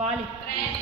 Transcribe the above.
Vale. Três.